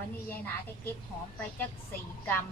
วันนี้ยายหนาได้เก็บหอมไปจักสี่กรัม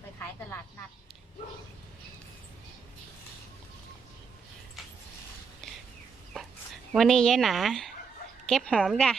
ไปขายตลาดนัด วันนี้ยายหนา เก็บหอมจ้ะ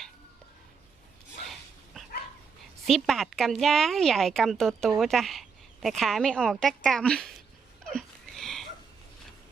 สิบบาทกำย้าใหญ่กำโตๆจ้ะแต่ขายไม่ออกจักกำ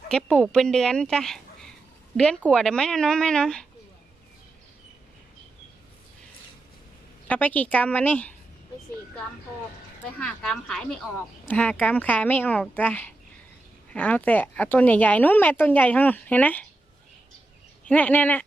แกปลูกเป็นเดือนจ้ะเดือนกว่าได้ไหมนะเนาะแม่เนาะ เอาไปกี่กรัมวันนี้ไปสี่กรัมพอไปห้ากรัมขายไม่ออกหากรัมขายไม่ออกจ้ะเอาแต่เอาต้นใหญ่ๆนู้นแม่ต้นใหญ่ทั้งนั้นเห็นนะเห็นนะเนี่ยนะ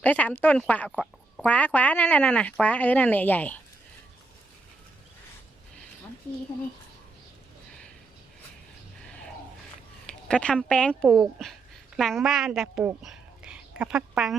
ไปสามต้นขวาขวาขวาขวานั่นแหละนั่นน่ะขวาเออนั่นแหละใหญ่วันที่เท่านี้ก็ทำแป้งปลูก หลังบ้านจะปลูกกระพักปัง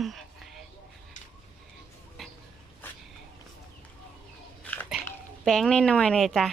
แป้งน้อยๆเลยจ้ะ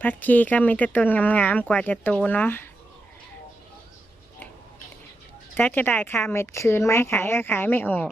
พักชีก็มีแต่ต้นงามๆกว่าจะโตเนาะจะจะได้ค่าเม็ดคืนไหมขายก็ขายไม่ออก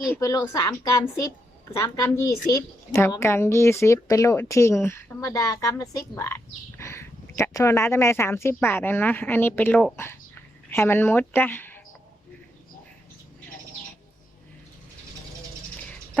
กี่ไปโลสามกรัมสิบสามกรัมยี่สิบทำกันยี่สิบไปโละทิ้งธรรมดากรัมละสิบบาทกะโทรร้านตั้งแต่สามสิบบาทอะเนาะอันนี้ไปโละให้มันมดจ้ะ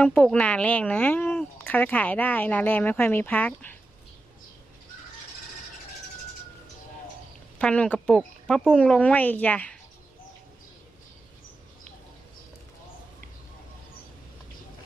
ต้องปลูกนาแรงนะ เขาจะขายได้นาแรงไม่ค่อยมีพัก พันลุงกระปุกพระปรุงลงไว้อีกจ้ะ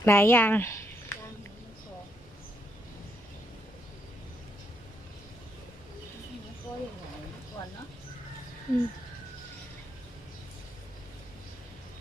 หลายอย่างหืม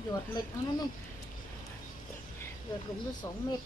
หยดเม็ดเอานั่นนี่หย ดหลุมละสองเม็ด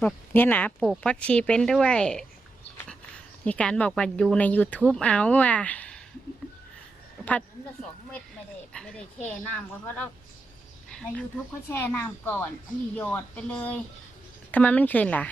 บอกเนี่ยหนาปลูกพักชีเป็นด้วย มีการบอกว่าอยู่ใน YouTube เอาว่ะ ผัด หลุมละสองเม็ดไม่ได้ไม่ได้แช่น้ำก่อนเพราะเราใน YouTube เขาแช่น้ำก่อน อันนี้หยดไปเลย ทำไมมันคืนล่ะ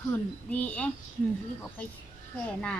ขึ้นดีเองอืมดีกว่าไปแช่น้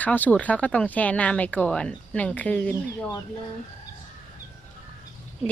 เข้าสูตรเขาก็ต้องแช่น้ำไปก่อนหนึ่งำคืนนี่หยดเลย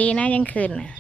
ดีนะยังคืนน่ะ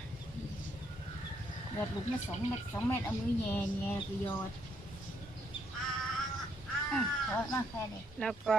หยดหลุมละสองเม็ดสองเม็ดเอามือแย่แย่ไปหยดอะขอมาแค่นี้แล้วก็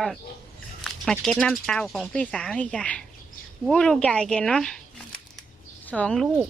มาเก็บน้ำเตาของพี่สาวให้จ้ะวู้ลูกใหญ่เกินเนาะสองลูก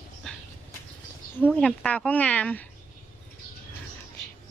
วุ้ยน้ำเตาเขางาม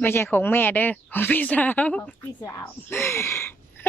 ไม่ใช่ของแม่เด้อของพี่สาวของพี่สาวเอ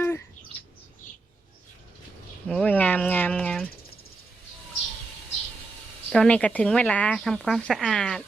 อโอ้ยงามงามงาม ตอนนี้ก็ถึงเวลาทำความสะอาด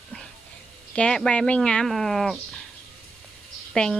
แกะใบไม่งามออก แต่ง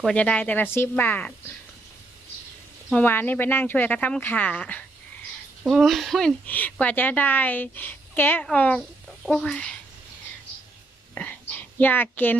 กว่าจะได้แต่ละสิบบาท เมื่อวานนี้ไปนั่งช่วยเขาทำขาโอ้ยกว่าจะได้ แกะออก โอ้ยอยากกิน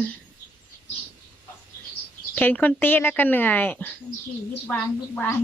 เข็นคนตีแล้วก็เหนื่อยบางทียิบบางยิบบาง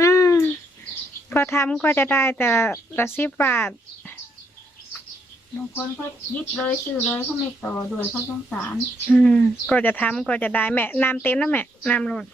อืม พอทำก็จะได้แต่ละสิบบาท บางคนเขายิบเลยซื้อเลยเขาไม่ต่อด้วยเขาสงสารอืม ก็จะทำก็จะได้แม่น้ำเต็มแล้วแม่น้ำล้น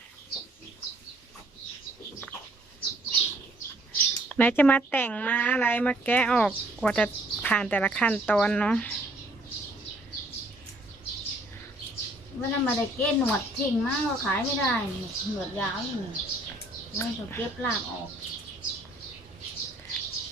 แม้จะมาแต่งมาอะไรมาแกะออกกว่าจะผ่านแต่ละขั้นตอนเนาะวันนั้นมาได้เก็บหนวดทิ้งมากเราขายไม่ได้นี่หนวดยาวอยู่นี่เราต้องเก็บลากออกลากออกที่เหลือ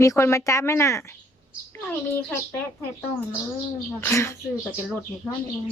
มีคนมาจับไหมน่ะไม่มีใครแตะใครต้องเลยเขาซื้อก็จะลดนี่เขาเอง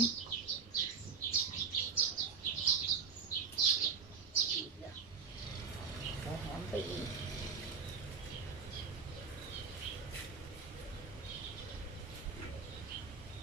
ใส่หอมไปอีก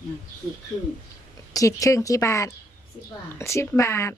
อะอีกครึ่งขีดครึ่งกี่บาทสิบบาทสิบบาท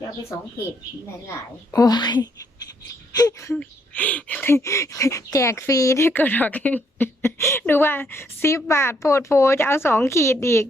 จะเอาไปสองเผ็ดหลายโอ้ย แจกฟรีที่กดดอกดูว่าสิบบาทโพดโพจะเอาสองขีดอีก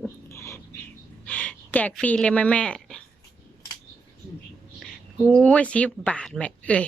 แจกฟรีเลยไหมแม่โอ้ยสิบบาทแม่เอ้ย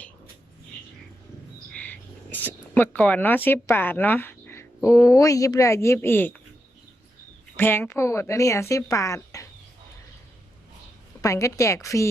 เมื่อก่อนเนาะสิบบาทเนาะโอ้ยยิบเลยยิบอีก แพงโพดอันนี้อ่สิบบาทปั่นก็แจกฟรี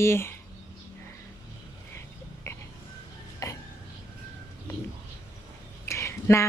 น้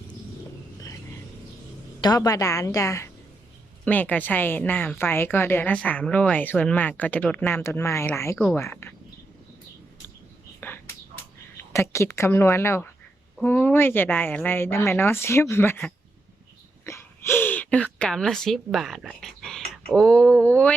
ำจอบาดาลจ้ะแม่ก็ใช้น้ำไฟก็เดือนละสามร้อยส่วนมากก็จะลดน้ำต้นไม้หลายกว่าถ้าคิดคำนวณแล้วโอ้ยจะได้อะไรนะแม่เนาะสิบบาทดูกำละสิบบาทโอ้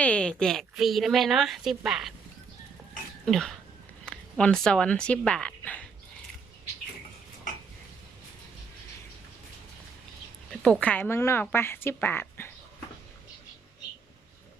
ยแจกฟรีนะแม่เนาะสิบบาทดูวันซ้อนสิบบาท ปปลูกขายเมืองนอกปะสิบบาท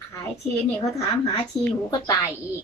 ขายชีนี่เขาถามหาชีหูก็ตายอีก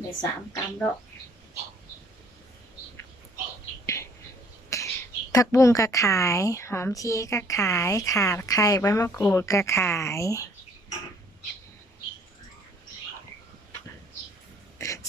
ได้สามกรัมแล้วผักบุ้งก็ขาย หอมชีก็ขาย ขาดไข่ใบมะกรูดก็ขาย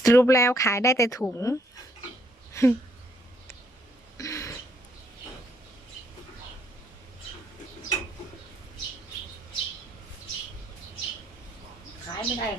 สรุปแล้วขายได้แต่ถุง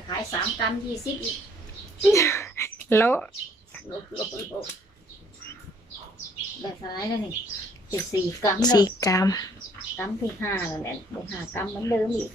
ขายไม่ได้ขายสามกรัมยี่สิบอีกโลโลโลโลได้เท่าไหรแล้วนี่จะสี่กรัมแล้วสี่กรัมกรัมที่ห้าแล้วแหละได้ห้ากรัมเหมือนเดิมอีก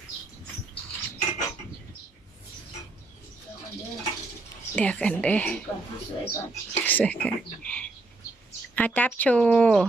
เดี๋ยวกันเด้อก่อนสวยก่อนเสกอนอาจับโชว์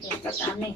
เดี๋ยวก็กรัมนี่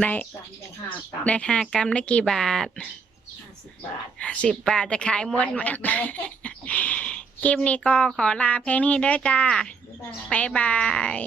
ได้กรัมได้ห้ากรัมได้ห้ากรัมได้กี่บาทห้า สิบบาทสิบบาทจะขายหมดไหม ขายไหมคลิปนี้ก็ขอลาเพลงนี้เด้อจ้า บ๊ายบาย บายบาย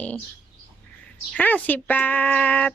ห้าสิบบาท